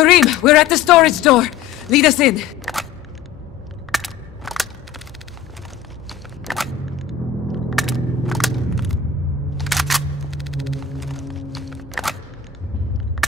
Karim, we're at the storage door. Lead us in.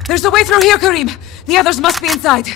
There's a way through here, Karim. The others must be inside.